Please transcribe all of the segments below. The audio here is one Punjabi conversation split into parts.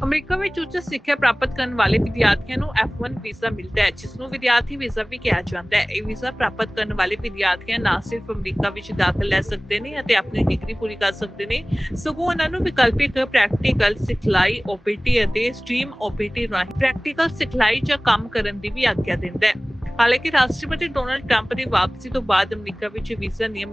ਅਮਰੀਕਾ ਵਿੱਚ ਉੱਚ ਸਿੱਖਿਆ ਪ੍ਰਾਪਤ ਕਰਨ ਵਾਲੇ ਵਿਦਿਆਰਥੀਆਂ ਨੂੰ F1 ਵੀਜ਼ਾ ਮਿਲਦਾ ਹੈ, ਜਿਸ ਨੂੰ ਵਿਦਿਆਰਥੀ ਵੀਜ਼ਾ ਵੀ ਕਿਹਾ ਜਾਂਦਾ ਹੈ। ਇਹ ਵੀਜ਼ਾ ਪ੍ਰਾਪਤ ਕਰਨ ਵਾਲੇ ਵਿਦਿਆਰਥੀਆਂ ਨਾ ਸਿਰਫ ਅਮਰੀਕਾ ਵਿੱਚ ਦਾਖਲ ਲੈ ਸਕਦੇ ਨੇ ਅਤੇ ਆਪਣੀ ਡਿਗਰੀ ਪੂਰੀ ਕਰ ਸਕਦੇ ਨੇ, ਸਗੋਂ ਉਹਨਾਂ ਨੂੰ ਵਿਕਲਪਿਕ ਪ੍ਰੈਕਟੀਕਲ ਸਿਖਲਾਈ OPT ਅਤੇ ਸਟ੍ਰੀਮ OPT ਰਾਹੀਂ ਪ੍ਰੈਕਟੀਕਲ ਸਿਖਲਾਈ ਜਾਂ ਕੰਮ ਕਰਨ ਦੀ ਵੀ ਆਗਿਆ ਦਿੰਦਾ ਹੈ। ਹਾਲਾਂਕਿ ਰਾਸ਼ਟਰਪਤੀ ਡੋਨਲਡ ਟਰੰਪ ਦੀ ਵਾਪਸੀ ਤੋਂ ਬਾਅਦ ਅਮਰੀਕਾ ਵਿੱਚ ਵੀਜ਼ਾ ਨਿਯਮ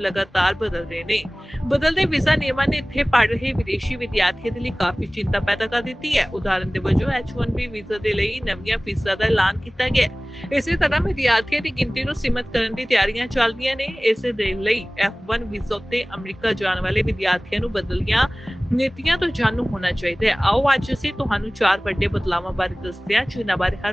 ਲਗਾਤਾਰ ਬਦਲ ਰਹੇ ਨੇ ਬਦਲਦੇ ਵੀਜ਼ਾ ਨਿਯਮਾਂ ਨੇ ਇੱਥੇ ਪੜ੍ਹ ਰਹੇ ਵਿਦੇਸ਼ੀ ਵਿਦਿਆਰਥੀਆਂ ਦੇ ਲਈ ਕਾਫੀ ਚਿੰਤਾ ਪੈਦਾ ਕਰ ਦਿੱਤੀ ਹੈ ਉਦਾਹਰਨ ਦੇ ਵਜੋਂ H1B ਵੀਜ਼ਾ ਦੇ ਲਈ ਨਵੀਆਂ ਫੀਸਾਂ ਦਾ ਐਲਾਨ ਕੀਤਾ ਗਿਆ ਹੈ। ਇਸੇ ਤਰ੍ਹਾਂ ਵਿਦਿਆਰਥੀਆਂ ਦੀ ਗਿਣਤੀ ਨੂੰ ਸੀਮਤ ਕਰਨ ਦੀ ਤਿਆਰੀਆਂ ਚੱਲ ਨੇ। ਇਸੇ ਦੇ ਲਈ F1 ਵੀਜ਼ਾ ਉੱਤੇ ਅਮਰੀਕਾ ਜਾਣ ਵਾਲੇ ਵਿਦਿਆਰਥੀਆਂ ਨੂੰ ਬਦਲੀਆਂ ਨੀਤੀਆਂ ਤੋਂ ਜਾਣੂ ਹੋਣਾ ਚਾਹੀਦਾ ਹੈ। ਆਓ ਅੱਜ ਅਸੀਂ ਤੁਹਾਨੂੰ ਚਾਰ ਵੱਡੇ ਬਦਲਾਵਾਂ ਬਾਰੇ ਦੱਸਦੇ ਹਾਂ, ਜਿਨ੍ਹਾਂ ਬਾਰੇ ਹਰ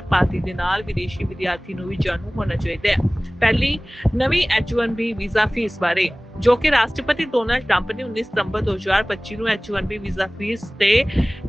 ਪਾਰਟੀ ਦੇ ਨਾਲ ਵਿਦੇਸ਼ੀ ਵਿਦਿਆਰਥੀ ਨੂੰ ਵੀ ਜਾਣੂ ਹੋਣਾ ਚਾਹੀਦਾ ਹੈ। ਪਹਿਲੀ, ਨਵੀਂ H1B ਵੀਜ਼ਾ ਫੀਸ ਬਾਰੇ ਜੋ ਕਿ ਰਾਸ਼ਟਰਪਤੀ ਡੋਨਲਡ ਟਰੰਪ ਨੇ 19 ਸਤੰਬਰ 2025 ਨੂੰ H1B ਵੀਜ਼ਾ ਫੀਸ ਤੇ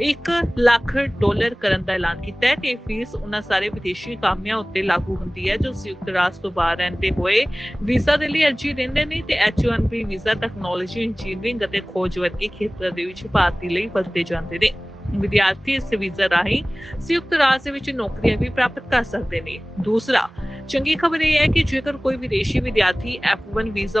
1 ਲੱਖ ਡਾਲਰ ਕਰਨ ਦਾ ਐਲਾਨ ਕੀਤਾ ਹੈ ਤੇ ਫੀਸ ਉਹਨਾਂ ਸਾਰੇ ਵਿਦੇਸ਼ੀ ਕਾਮਿਆਂ ਉੱਤੇ ਲਾਗੂ ਹੁੰਦੀ ਹੈ ਜੋ ਸੰਯੁਕਤ ਰਾਜ ਤੋਂ ਬਾਹਰ ਰਹਿੰਦੇ ਹੋਏ ਵੀਜ਼ਾ ਦੇ ਲਈ ਅਰਜ਼ੀ ਦਿੰਦੇ ਨੇ ਤੇ H1B ਵੀਜ਼ਾ ਟੈਕਨੋਲੋਜੀ ਇੰਜੀਨੀਅਰਿੰਗ ਅਤੇ ਖੋਜ ਵਰਗੇ ਖੇਤਰ ਦੇ ਵਿੱਚ ਭਾਰਤੀ ਲਈ ਵਰਤੇ ਜਾਂਦੇ ਨੇ। ਵਿਦਿਆਰਥੀ ਇਸ ਵੀਜ਼ਾ ਰਾਹੀਂ ਸੰਯੁਕਤ ਰਾਜ ਵਿੱਚ ਨੌਕਰੀਆਂ ਵੀ ਪ੍ਰਾਪਤ ਕਰ ਸਕਦੇ ਨੇ। ਦੂਸਰਾ ਚੰਗੀ ਖਬਰ ਇਹ ਹੈ ਕਿ ਜੇਕਰ ਕੋਈ ਵਿਦੇਸ਼ੀ ਵਿਦਿਆਰਥੀ F1 ਵੀਜ਼ਾ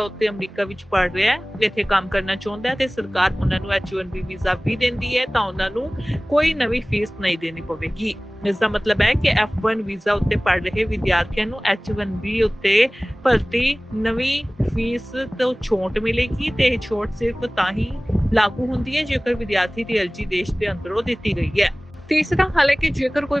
ਉੱਤੇ ਅਮਰੀਕਾ ਵਿੱਚ ਪੜ ਰਿਹਾ ਹੈ ਇੱਥੇ ਕੰਮ ਕਰਨਾ ਚਾਹੁੰਦਾ ਹੈ ਤੇ ਸਰਕਾਰ ਉਹਨਾਂ ਨੂੰ H1B ਵੀਜ਼ਾ ਵੀ ਦਿੰਦੀ ਹੈ, ਤਾਂ ਉਹਨਾਂ ਨੂੰ ਕੋਈ ਨਵੀਂ ਫੀਸ ਨਹੀਂ ਦੇਣੀ ਪਵੇਗੀ। ਇਸ ਦਾ ਮਤਲਬ ਹੈ ਕਿ F1 ਵੀਜ਼ਾ ਉੱਤੇ ਪੜ ਰਹੇ ਵਿਦਿਆਰਥੀਆਂ ਨੂੰ H1B ਉੱਤੇ ਭਰਤੀ ਨਵੀਂ ਫੀਸ ਤੋਂ ਛੋਟ ਮਿਲੇਗੀ ਤੇ ਇਹ ਛੋਟ ਸਿਰਫ ਤਾਂ ਹੀ ਲਾਗੂ ਹੁੰਦੀ ਹੈ ਜੇਕਰ ਵਿਦਿਆਰਥੀ ਦੀ ਅਰਜ਼ੀ ਦੇਸ਼ ਦੇ ਅੰਦਰੋਂ ਦਿੱਤੀ ਗਈ ਹੈ। ਤੀਸਰਾ, ਹਾਲਾਂਕਿ ਜੇਕਰ ਕੋਈ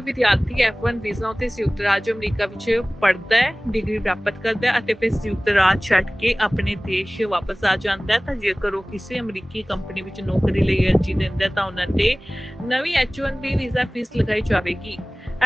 ਵਿਦਿਆਰਥੀ F1 ਵੀਜ਼ਾ ਉਤੇ ਸੰਯੁਕਤ ਰਾਜ ਅਮਰੀਕਾ ਵਿੱਚ ਪੜ੍ਹਦਾ ਹੈ ਡਿਗਰੀ ਪ੍ਰਾਪਤ ਕਰਦਾ ਹੈ ਅਤੇ ਫਿਰ ਸੰਯੁਕਤ ਰਾਜ ਛੱਡ ਕੇ ਆਪਣੇ ਦੇਸ਼ ਵਾਪਸ ਆ ਜਾਂਦਾ ਹੈ, ਤਾਂ ਜੇਕਰ ਉਹ ਕਿਸੇ ਅਮਰੀਕੀ ਕੰਪਨੀ ਵਿੱਚ ਨੌਕਰੀ ਲਈ ਅਰਜ਼ੀ ਦਿੰਦਾ ਹੈ, ਤਾਂ ਉਹਨਾਂ ਤੇ ਨਵੀਂ H1B ਵੀਜ਼ਾ ਫੀਸ ਲਗਾਈ ਜਾਵੇਗੀ।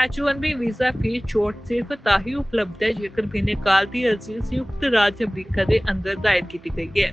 H1B ਵੀਜ਼ਾ ਫੀਸ ਛੋਟ ਸਿਰਫ ਤਾਂ ਹੀ ਉਪਲਬਧ ਹੈ ਜੇਕਰ ਬਿਨੇਕਾਲ ਦੀ ਅਰਜ਼ੀ ਸੰਯੁਕਤ ਰਾਜ ਅਮਰੀਕਾ ਦੇ ਅੰਦਰ ਦਾਇਰ ਕੀਤੀ ਗਈ ਹੈ।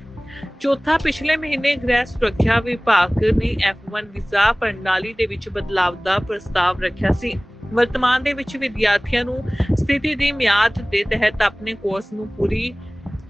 ਚੌਥਾ, ਪਿਛਲੇ ਮਹੀਨੇ ਗ੍ਰਹਿ ਸੁਰੱਖਿਆ ਵਿਭਾਗ ਨੇ F1 ਵੀਜ਼ਾ ਪ੍ਰਣਾਲੀ ਦੇ ਵਿੱਚ ਬਦਲਾਵ ਦਾ ਪ੍ਰਸਤਾਵ ਰੱਖਿਆ ਸੀ। ਵਰਤਮਾਨ ਦੇ ਵਿੱਚ ਵਿਦਿਆਰਥੀਆਂ ਨੂੰ ਸਥਿਤੀ ਦੀ ਮਿਆਦ ਦੇ ਤਹਿਤ ਆਪਣੇ ਕੋਰਸ ਨੂੰ ਪੂਰੀ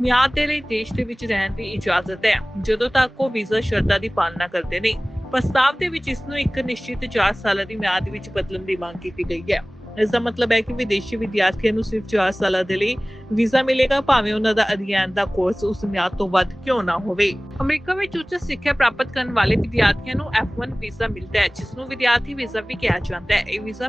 ਮਿਆਦ ਦੇ ਲਈ ਦੇਸ਼ ਦੇ ਵਿੱਚ ਰਹਿਣ ਦੀ ਇਜਾਜ਼ਤ ਹੈ। ਜਦੋਂ ਤੱਕ ਉਹ ਵੀਜ਼ਾ ਸ਼ਰਤਾਂ ਦੀ ਪਾਲਣਾ ਕਰਦੇ ਨਹੀਂ ਪ੍ਰਸਤਾਵ ਦੇ ਵਿੱਚ ਇਸ ਨੂੰ ਇੱਕ ਨਿਸ਼ਚਿਤ 4 ਸਾਲਾਂ ਦੀ ਮਿਆਦ ਵਿੱਚ ਬਦਲਣ ਦੀ ਮੰਗ ਕੀਤੀ ਗਈ ਹੈ। ਇਸ ਦਾ ਮਤਲਬ ਹੈ ਕਿ ਵਿਦੇਸ਼ੀ ਵਿਦਿਆਰਥੀਆਂ ਨੂੰ ਸਿਰਫ 4 ਸਾਲਾਂ ਦੇ ਲਈ ਵੀਜ਼ਾ ਮਿਲੇਗਾ, ਭਾਵੇਂ ਉਹਨਾਂ ਦਾ ਅਧਿਐਨ ਦਾ ਕੋਰਸ ਉਸ ਮਿਆਦ ਤੋਂ ਵੱਧ ਕਿਉਂ ਨਾ ਹੋਵੇ। ਅਮਰੀਕਾ ਵਿੱਚ ਉੱਚ ਸਿੱਖਿਆ ਪ੍ਰਾਪਤ ਕਰਨ ਵਾਲੇ ਵਿਦਿਆਰਥੀਆਂ ਨੂੰ F1 ਵੀਜ਼ਾ ਮਿਲਦਾ ਹੈ, ਜਿਸ ਨੂੰ ਵਿਦਿਆਰਥੀ ਵੀਜ਼ਾ ਵੀ ਕਿਹਾ ਜਾਂਦਾ ਹੈ। ਇਹ ਵੀਜ਼ਾ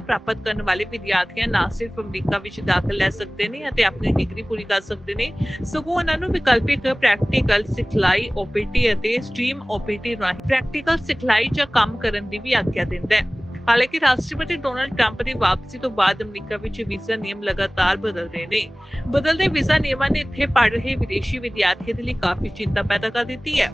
ਪ੍ਰਾਪਤ ਕਰਨ ਵਾਲੇ ਵਿਦਿਆਰਥੀਆਂ ਨਾ ਸਿਰਫ ਅਮਰੀਕਾ ਵਿੱਚ ਦਾਖਲ ਲੈ ਸਕਦੇ ਨੇ ਅਤੇ ਆਪਣੀ ਡਿਗਰੀ ਪੂਰੀ ਕਰ ਸਕਦੇ ਨੇ, ਸਗੋਂ ਉਹਨਾਂ ਨੂੰ ਵਿਕਲਪਿਕ ਪ੍ਰੈਕਟੀਕਲ ਸਿਖਲਾਈ OPT ਅਤੇ ਸਟ੍ਰੀਮ OPT ਰਾਹੀਂ ਪ੍ਰੈਕਟੀਕਲ ਸਿਖਲਾਈ ਜਾਂ ਕੰਮ ਕਰਨ ਦੀ ਵੀ ਆਗਿਆ ਦਿੰਦਾ ਹੈ। ਹਾਲਾਂਕਿ ਰਾਸ਼ਟਰਪਤੀ ਡੋਨਲਡ ਟਰੰਪ ਦੀ ਵਾਪਸੀ ਤੋਂ ਬਾਅਦ ਅਮਰੀਕਾ ਵਿੱਚ ਵੀਜ਼ਾ ਨਿਯਮ ਲਗਾਤਾਰ ਬਦਲ ਰਹੇ ਨੇ। ਬਦਲਦੇ ਵੀਜ਼ਾ ਨਿਯਮਾਂ ਨੇ ਇੱਥੇ ਪੜ ਰਹੇ ਵਿਦੇਸ਼ੀ ਵਿਦਿਆਰਥੀਆਂ ਦੇ ਲਈ ਕਾਫੀ ਚਿੰਤਾ ਪੈਦਾ ਕਰ ਦਿੱਤੀ ਹੈ।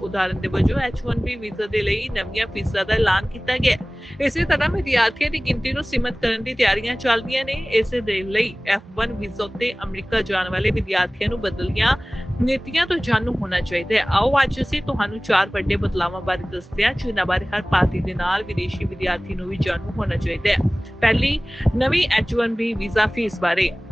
ਉਦਾਹਰਨ ਦੇ ਵਜੋਂ H1B ਵੀਜ਼ਾ ਦੇ ਲਈ ਨਵੀਆਂ ਫੀਸਾਂ ਦਾ ਐਲਾਨ ਕੀਤਾ ਗਿਆ ਹੈ। ਇਸੇ ਤਰ੍ਹਾਂ ਵਿਦਿਆਰਥੀਆਂ ਦੀ ਗਿਣਤੀ ਨੂੰ ਸੀਮਤ ਕਰਨ ਦੀ ਤਿਆਰੀਆਂ ਚੱਲਦੀਆਂ ਨੇ। ਇਸ ਦੇ ਲਈ F1 ਵੀਜ਼ਾ ਉੱਤੇ ਅਮਰੀਕਾ ਜਾਣ ਵਾਲੇ ਵਿਦਿਆਰਥੀਆਂ ਨੂੰ ਬਦਲੀਆਂ ਨੀਤੀਆਂ ਤੋਂ ਜਾਣੂ ਹੋਣਾ ਚਾਹੀਦਾ ਹੈ। ਆਓ ਅੱਜ ਅਸੀਂ ਤੁਹਾਨੂੰ ਚਾਰ ਵੱਡੇ ਬਦਲਾਵਾਂ ਬਾਰੇ ਦੱਸਦੇ ਹਾਂ, ਜਿਨ੍ਹਾਂ ਬਾਰੇ ਹਰ ਪਾਰਟੀ ਦੇ ਨਾਲ ਵਿਦੇਸ਼ੀ ਵਿਦਿਆਰਥੀ ਨੂੰ ਵੀ ਜਾਣੂ ਹੋਣਾ ਚਾਹੀਦਾ ਹੈ। ਪਹਿਲੀ, ਨਵੀਂ H1B ਵੀਜ਼ਾ ਫੀਸ ਬਾਰੇ।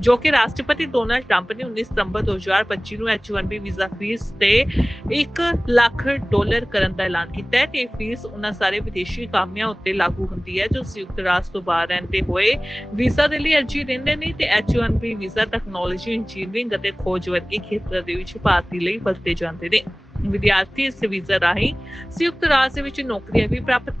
ਜੋ ਕਿ ਰਾਸ਼ਟਰਪਤੀ ਡੋਨਲਡ ਟਰੰਪ ਨੇ 19 ਸਤੰਬਰ 2025 ਨੂੰ H1B ਵੀਜ਼ਾ ਫੀਸ ਤੇ 1 ਲੱਖ ਡਾਲਰ ਕਰਨ ਦਾ ਐਲਾਨ ਕੀਤਾ ਹੈ ਤੇ ਇਹ ਫੀਸ ਉਹਨਾਂ ਸਾਰੇ ਵਿਦੇਸ਼ੀ ਕਾਮਿਆਂ ਉੱਤੇ ਲਾਗੂ ਹੁੰਦੀ ਹੈ, ਜੋ ਸੰਯੁਕਤ ਰਾਜ ਤੋਂ ਬਾਹਰ ਰਹਿੰਦੇ ਹੋਏ ਵੀਜ਼ਾ ਦੇ ਲਈ ਅਰਜ਼ੀ ਦਿੰਦੇ ਨੇ ਤੇ H1B ਵੀਜ਼ਾ ਟੈਕਨੋਲੋਜੀ ਇੰਜੀਨੀਅਰਿੰਗ ਅਤੇ ਖੋਜ ਵਰਗੇ ਖੇਤਰ ਦੇ ਵਿੱਚ ਭਾਰਤੀ ਲਈ ਵਰਤੇ ਜਾਂਦੇ ਨੇ। ਵਿਦਿਆਰਥੀ ਇਸ ਵੀਜ਼ਾ ਰਾਹੀਂ ਸੰਯੁਕਤ ਰਾਜ ਦੇ ਵਿੱਚ ਨੌਕਰੀਆਂ ਵੀ ਪ੍ਰਾਪਤ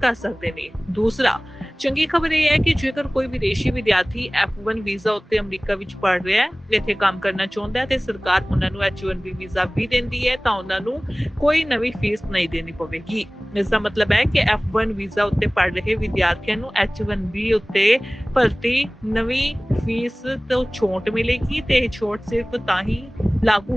ਕਰ ਸਕਦੇ ਨੇ। ਦੂਸਰਾ ਚੰਗੀ ਖਬਰ ਇਹ ਹੈ ਕਿ ਜੇਕਰ ਕੋਈ ਵਿਦੇਸ਼ੀ ਵਿਦਿਆਰਥੀ F1 ਵੀਜ਼ਾ ਉੱਤੇ ਅਮਰੀਕਾ ਵਿੱਚ ਪੜ ਰਿਹਾ ਹੈ, ਇੱਥੇ ਕੰਮ ਕਰਨਾ ਚਾਹੁੰਦਾ ਹੈ ਤੇ ਸਰਕਾਰ ਉਹਨਾਂ ਨੂੰ H1B ਵੀਜ਼ਾ ਵੀ ਦਿੰਦੀ ਹੈ, ਤਾਂ ਉਹਨਾਂ ਨੂੰ ਕੋਈ ਨਵੀਂ ਫੀਸ ਨਹੀਂ ਦੇਣੀ ਪਵੇਗੀ। ਇਸ ਦਾ ਮਤਲਬ ਹੈ ਕਿ F1 ਵੀਜ਼ਾ ਉੱਤੇ ਪੜ ਰਹੇ ਵਿਦਿਆਰਥੀਆਂ ਨੂੰ H1B ਉੱਤੇ ਭਰਤੀ ਨਵੀਂ ਫੀਸ ਤੋਂ ਛੋਟ ਮਿਲੇਗੀ ਤੇ ਇਹ ਛੋਟ ਸਿਰਫ ਤਾਂ ਹੀ ਲਾਗੂ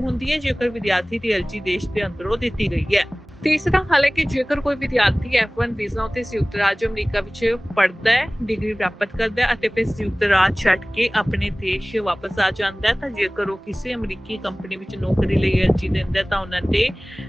ਹੁੰਦੀ ਹੈ ਜੇਕਰ ਵਿਦਿਆਰਥੀ ਦੀ ਅਰਜ਼ੀ ਦੇਸ਼ ਦੇ ਅੰਦਰੋਂ ਦਿੱਤੀ ਗਈ ਹੈ। ਤੀਸਰਾ ਹਾਲਾਂਕਿ ਜੇਕਰ ਕੋਈ ਵਿਦਿਆਰਥੀ F1 ਵੀਜ਼ਾ ਉਤੇ ਸੰਯੁਕਤ ਰਾਜ ਅਮਰੀਕਾ ਵਿੱਚ ਪੜ੍ਹਦਾ ਹੈ ਡਿਗਰੀ ਪ੍ਰਾਪਤ ਕਰਦਾ ਹੈ ਅਤੇ ਫਿਰ ਸੰਯੁਕਤ ਰਾਜ ਛੱਡ ਕੇ ਆਪਣੇ ਦੇਸ਼ ਵਾਪਸ ਆ ਜਾਂਦਾ ਹੈ, ਤਾਂ ਜੇਕਰ ਉਹ ਕਿਸੇ ਅਮਰੀਕੀ ਕੰਪਨੀ ਵਿੱਚ ਨੌਕਰੀ ਲਈ ਅਰਜ਼ੀ ਦਿੰਦਾ ਹੈ, ਤਾਂ ਉਹਨਾਂ ਤੇ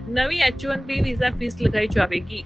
ਨਵੀਂ H1B ਵੀਜ਼ਾ ਫੀਸ ਲਗਾਈ ਜਾਵੇਗੀ।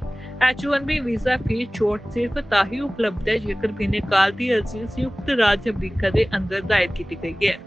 H1B ਵੀਜ਼ਾ ਫੀਸ ਛੋਟ ਸਿਰਫ ਤਾਂ ਹੀ ਉਪਲਬਧ ਹੈ ਜੇਕਰ ਬਿਨੇਕਾਲ ਦੀ ਅਰਜ਼ੀ ਸੰਯੁਕਤ ਰਾਜ ਅਮਰੀਕਾ ਦੇ ਅੰਦਰ ਦਾਇਰ ਕੀਤੀ ਗਈ ਹੈ।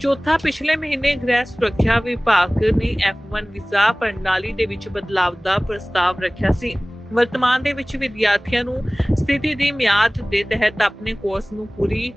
ਚੌਥਾ, ਪਿਛਲੇ ਮਹੀਨੇ ਗ੍ਰਹਿ ਸੁਰੱਖਿਆ ਵਿਭਾਗ ਨੇ F1 ਵੀਜ਼ਾ ਪ੍ਰਣਾਲੀ ਦੇ ਵਿੱਚ ਬਦਲਾਵ ਦਾ ਪ੍ਰਸਤਾਵ ਰੱਖਿਆ ਸੀ। ਵਰਤਮਾਨ ਦੇ ਵਿੱਚ ਵਿਦਿਆਰਥੀਆਂ ਨੂੰ ਸਥਿਤੀ ਦੀ ਮਿਆਦ ਦੇ ਤਹਿਤ ਆਪਣੇ ਕੋਰਸ ਨੂੰ ਪੂਰੀ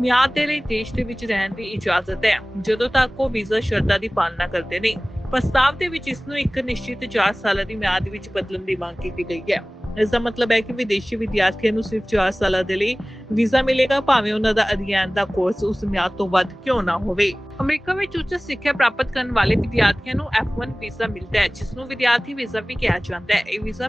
ਮਿਆਦ ਦੇ ਲਈ ਦੇਸ਼ ਦੇ ਵਿੱਚ ਰਹਿਣ ਦੀ ਇਜਾਜ਼ਤ ਹੈ। ਜਦੋਂ ਤੱਕ ਉਹ ਵੀਜ਼ਾ ਸ਼ਰਤਾਂ ਦੀ ਪਾਲਣਾ ਕਰਦੇ ਨਹੀਂ। ਪ੍ਰਸਤਾਵ ਦੇ ਵਿੱਚ ਇਸ ਨੂੰ ਇੱਕ ਨਿਸ਼ਚਿਤ 4 ਸਾਲਾਂ ਦੀ ਮਿਆਦ ਵਿੱਚ ਬਦਲਣ ਦੀ ਮੰਗ ਕੀਤੀ ਗਈ ਹੈ। ਇਸ ਦਾ ਮਤਲਬ ਹੈ ਕਿ ਵਿਦੇਸ਼ੀ ਵਿਦਿਆਰਥੀਆਂ ਨੂੰ ਸਿਰਫ 4 ਸਾਲਾਂ ਦੇ ਲਈ ਵੀਜ਼ਾ ਮਿਲੇਗਾ, ਭਾਵੇਂ ਉਹਨਾਂ ਦਾ ਅਧਿਐਨ ਦਾ ਕੋਰਸ ਉਸ ਮਿਆਦ ਤੋਂ ਵੱਧ ਕਿਉਂ ਨਾ ਹੋਵੇ। ਅਮਰੀਕਾ ਵਿੱਚ ਉੱਚ ਸਿੱਖਿਆ ਪ੍ਰਾਪਤ ਕਰਨ ਵਾਲੇ ਵਿਦਿਆਰਥੀਆਂ ਨੂੰ F1 ਵੀਜ਼ਾ ਮਿਲਦਾ ਹੈ, ਜਿਸ ਨੂੰ ਵਿਦਿਆਰਥੀ ਵੀਜ਼ਾ ਵੀ ਕਿਹਾ ਜਾਂਦਾ ਹੈ। ਇਹ ਵੀਜ਼ਾ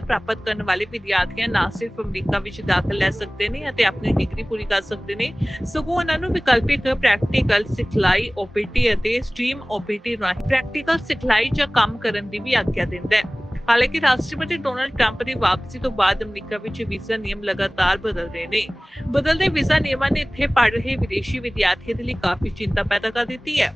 ਪ੍ਰਾਪਤ ਕਰਨ ਵਾਲੇ ਵਿਦਿਆਰਥੀਆਂ ਨਾ ਸਿਰਫ ਅਮਰੀਕਾ ਵਿੱਚ ਦਾਖਲ ਲੈ ਸਕਦੇ ਨੇ ਅਤੇ ਆਪਣੀ ਡਿਗਰੀ ਪੂਰੀ ਕਰ ਸਕਦੇ ਨੇ, ਸਗੋਂ ਉਹਨਾਂ ਨੂੰ ਵਿਕਲਪਿਕ ਪ੍ਰੈਕਟੀਕਲ ਸਿਖਲਾਈ OPT ਅਤੇ ਸਟ੍ਰੀਮ OPT ਰਾਹੀਂ ਪ੍ਰੈਕਟੀਕਲ ਸਿਖਲਾਈ ਜਾਂ ਕੰਮ ਕਰਨ ਦੀ ਵੀ ਆਗਿਆ ਦਿੰਦਾ ਹੈ। ਹਾਲਾਂਕਿ ਰਾਸ਼ਟਰਪਤੀ ਡੋਨਾਲਡ ਟਰੰਪ ਦੀ ਵਾਪਸੀ ਤੋਂ ਬਾਅਦ ਅਮਰੀਕਾ ਵਿੱਚ ਵੀਜ਼ਾ ਨਿਯਮ ਲਗਾਤਾਰ ਬਦਲ ਰਹੇ ਨੇ। ਬਦਲਦੇ ਵੀਜ਼ਾ ਨਿਯਮਾਂ ਨੇ ਇੱਥੇ ਪੜ ਰਹੇ ਵਿਦੇਸ਼ੀ ਵਿਦਿਆਰਥੀਆਂ ਦੇ ਲਈ ਕਾਫੀ ਚਿੰਤਾ ਪੈਦਾ ਕਰ ਦਿੱਤੀ ਹੈ।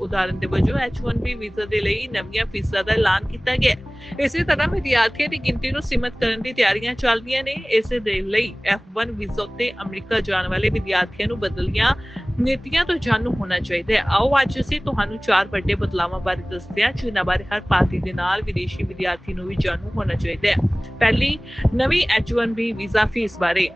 ਉਦਾਹਰਨ ਦੇ ਵਜੋਂ H1B ਵੀਜ਼ਾ ਦੇ ਲਈ ਨਵੀਆਂ ਫੀਸਾਂ ਦਾ ਐਲਾਨ ਕੀਤਾ ਗਿਆ ਇਸੇ ਤਰ੍ਹਾਂ ਵਿਦਿਆਰਥੀਆਂ ਦੀ ਗਿਣਤੀ ਨੂੰ ਸੀਮਤ ਕਰਨ ਦੀ ਤਿਆਰੀਆਂ ਚੱਲਦੀਆਂ ਨੇ। ਇਸ ਦੇ ਲਈ F1 ਵੀਜ਼ਾ ਉੱਤੇ ਅਮਰੀਕਾ ਜਾਣ ਵਾਲੇ ਵਿਦਿਆਰਥੀਆਂ ਨੂੰ ਬਦਲੀਆਂ ਨੀਤੀਆਂ ਤੋਂ ਜਾਣੂ ਹੋਣਾ ਚਾਹੀਦਾ ਹੈ। ਆਓ ਅੱਜ ਅਸੀਂ ਤੁਹਾਨੂੰ ਚਾਰ ਵੱਡੇ ਬਦਲਾਵਾਂ ਬਾਰੇ ਦੱਸਦੇ ਹਾਂ, ਜਿਨ੍ਹਾਂ ਬਾਰੇ ਹਰ ਪਾਰਟੀ ਦੇ ਨਾਲ ਵਿਦੇਸ਼ੀ ਵਿਦਿਆਰਥੀ ਨੂੰ ਵੀ ਜਾਣੂ ਹੋਣਾ ਚਾਹੀਦਾ ਹੈ। ਪਹਿਲੀ, ਨਵੀਂ H1B ਵੀਜ਼ਾ ਫੀਸ ਬਾਰੇ।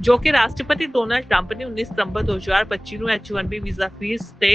ਜੋ ਕਿ ਰਾਸ਼ਟਰਪਤੀ ਡੋਨਾਲਡ ਟਰੰਪ ਨੇ 19 ਸਤੰਬਰ 2025 ਨੂੰ H1B ਵੀਜ਼ਾ ਫੀਸ ਤੇ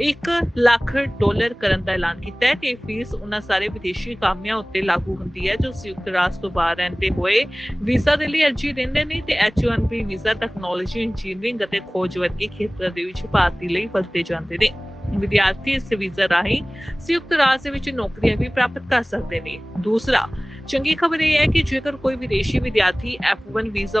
1 ਲੱਖ ਡਾਲਰ ਕਰਨ ਦਾ ਐਲਾਨ ਕੀਤਾ ਹੈ ਤੇ ਇਹ ਫੀਸ ਉਹਨਾਂ ਸਾਰੇ ਵਿਦੇਸ਼ੀ ਕਾਮਿਆਂ ਉੱਤੇ ਲਾਗੂ ਹੁੰਦੀ ਹੈ ਜੋ ਸੰਯੁਕਤ ਰਾਸ਼ਟਰ ਤੋਂ ਬਾਹਰ ਰਹਿੰਦੇ ਹੋਏ ਵੀਜ਼ਾ ਦੇ ਲਈ ਅਰਜ਼ੀ ਦਿੰਦੇ ਨੇ ਤੇ H1B ਵੀਜ਼ਾ ਟੈਕਨੋਲੋਜੀ ਇੰਜੀਨੀਅਰਿੰਗ ਅਤੇ ਖੋਜ ਵਰਗੇ ਖੇਤਰ ਦੇ ਵਿੱਚ ਭਾਰਤੀ ਲਈ ਵਰਤੇ ਜਾਂਦੇ ਨੇ। ਵਿਦਿਆਰਥੀ ਇਸ ਵੀਜ਼ਾ ਰਾਹੀਂ ਸੰਯੁਕਤ ਰਾਜ ਦੇ ਵਿੱਚ ਨੌਕਰੀਆਂ ਵੀ ਪ੍ਰਾਪਤ ਕਰ ਸਕਦੇ ਨੇ। ਦੂਸਰਾ ਚੰਗੀ ਖਬਰ ਇਹ ਹੈ ਕਿ ਜੇਕਰ ਕੋਈ ਵਿਦੇਸ਼ੀ ਵਿਦਿਆਰਥੀ F1 ਵੀਜ਼ਾ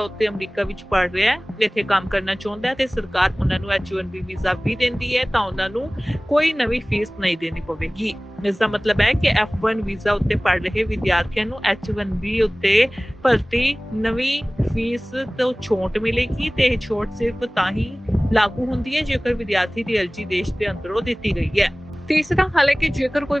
ਉੱਤੇ ਅਮਰੀਕਾ ਵਿੱਚ ਪੜ ਰਿਹਾ ਹੈ ਇੱਥੇ ਕੰਮ ਕਰਨਾ ਚਾਹੁੰਦਾ ਹੈ ਤੇ ਸਰਕਾਰ ਉਹਨਾਂ ਨੂੰ H1B ਵੀਜ਼ਾ ਵੀ ਦਿੰਦੀ ਹੈ, ਤਾਂ ਉਹਨਾਂ ਨੂੰ ਕੋਈ ਨਵੀਂ ਫੀਸ ਨਹੀਂ ਦੇਣੀ ਪਵੇਗੀ। ਇਸ ਦਾ ਮਤਲਬ ਹੈ ਕਿ F1 ਵੀਜ਼ਾ ਉੱਤੇ ਪੜ ਰਹੇ ਵਿਦਿਆਰਥੀਆਂ ਨੂੰ H1B ਉੱਤੇ ਭਰਤੀ ਨਵੀਂ ਫੀਸ ਤੋਂ ਛੋਟ ਮਿਲੇਗੀ ਤੇ ਇਹ ਛੋਟ ਸਿਰਫ ਤਾਂ ਹੀ ਲਾਗੂ ਹੁੰਦੀ ਹੈ ਜੇਕਰ ਵਿਦਿਆਰਥੀ ਦੀ ਅਰਜ਼ੀ ਦੇਸ਼ ਦੇ ਅੰਦਰੋਂ ਦਿੱਤੀ ਗਈ ਹੈ। ਤੀਸਰਾ ਹਾਲਾਂਕਿ ਜੇਕਰ ਕੋਈ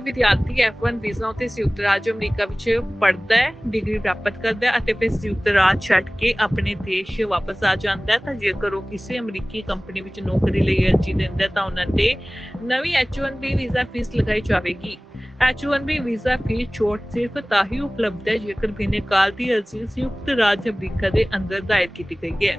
ਵਿਦਿਆਰਥੀ F1 ਵੀਜ਼ਾ ਉੱਤੇ ਸੰਯੁਕਤ ਰਾਜ ਅਮਰੀਕਾ ਵਿੱਚ ਪੜ੍ਹਦਾ ਹੈ ਡਿਗਰੀ ਪ੍ਰਾਪਤ ਕਰਦਾ ਹੈ ਅਤੇ ਫਿਰ ਸੰਯੁਕਤ ਰਾਜ ਛੱਡ ਕੇ ਆਪਣੇ ਦੇਸ਼ ਵਾਪਸ ਆ ਜਾਂਦਾ ਹੈ, ਤਾਂ ਜੇਕਰ ਉਹ ਕਿਸੇ ਅਮਰੀਕੀ ਕੰਪਨੀ ਵਿੱਚ ਨੌਕਰੀ ਲਈ ਅਰਜ਼ੀ ਦਿੰਦਾ ਹੈ, ਤਾਂ ਉਹਨਾਂ ਤੇ ਨਵੀਂ H1B ਵੀਜ਼ਾ ਫੀਸ ਲਗਾਈ ਜਾਵੇਗੀ। H1B ਵੀਜ਼ਾ ਫੀਸ ਛੋਟ ਸਿਰਫ ਤਾਂ ਹੀ ਉਪਲਬਧ ਹੈ ਜੇਕਰ ਬਿਨੇਕਾਲ ਦੀ ਅਰਜ਼ੀ ਸੰਯੁਕਤ ਰਾਜ ਅਮਰੀਕਾ ਦੇ ਅੰਦਰ ਦਾਇਰ ਕੀਤੀ ਗਈ ਹੈ।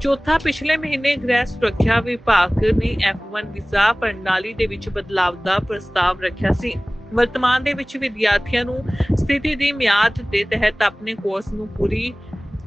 ਚੌਥਾ, ਪਿਛਲੇ ਮਹੀਨੇ ਗ੍ਰਹਿ ਸੁਰੱਖਿਆ ਵਿਭਾਗ ਨੇ F1 ਵੀਜ਼ਾ ਪ੍ਰਣਾਲੀ ਦੇ ਵਿੱਚ ਬਦਲਾਵ ਦਾ ਪ੍ਰਸਤਾਵ ਰੱਖਿਆ ਸੀ। ਵਰਤਮਾਨ ਦੇ ਵਿੱਚ ਵਿਦਿਆਰਥੀਆਂ ਨੂੰ ਸਥਿਤੀ ਦੀ ਮਿਆਦ ਦੇ ਤਹਿਤ ਆਪਣੇ ਕੋਰਸ ਨੂੰ ਪੂਰੀ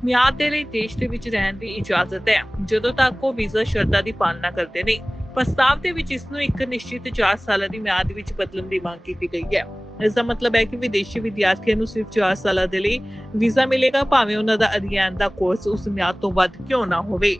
ਮਿਆਦ ਦੇ ਲਈ ਦੇਸ਼ ਦੇ ਵਿੱਚ ਰਹਿਣ ਦੀ ਇਜਾਜ਼ਤ ਹੈ। ਜਦੋਂ ਤੱਕ ਉਹ ਵੀਜ਼ਾ ਸ਼ਰਤਾਂ ਦੀ ਪਾਲਣਾ ਕਰਦੇ ਨਹੀਂ ਪ੍ਰਸਤਾਵ ਦੇ ਵਿੱਚ ਇਸ ਨੂੰ ਇੱਕ ਨਿਸ਼ਚਿਤ 4 ਸਾਲਾਂ ਦੀ ਮਿਆਦ ਵਿੱਚ ਬਦਲਣ ਦੀ ਮੰਗ ਕੀਤੀ ਗਈ ਹੈ। ਇਸ ਦਾ ਮਤਲਬ ਹੈ ਕਿ ਵਿਦੇਸ਼ੀ ਵਿਦਿਆਰਥੀਆਂ ਨੂੰ ਸਿਰਫ 4 ਸਾਲਾਂ ਦੇ ਲਈ ਵੀਜ਼ਾ ਮਿਲੇਗਾ, ਭਾਵੇਂ ਉਹਨਾਂ ਦਾ ਅਧਿਐਨ ਦਾ ਕੋਰਸ ਉਸ ਮਿਆਦ ਤੋਂ ਵੱਧ ਕਿਉਂ ਨਾ ਹੋਵੇ।